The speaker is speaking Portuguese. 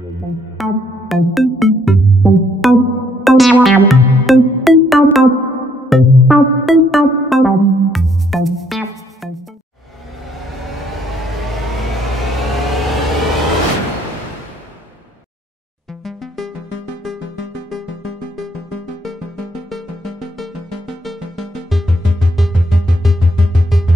Música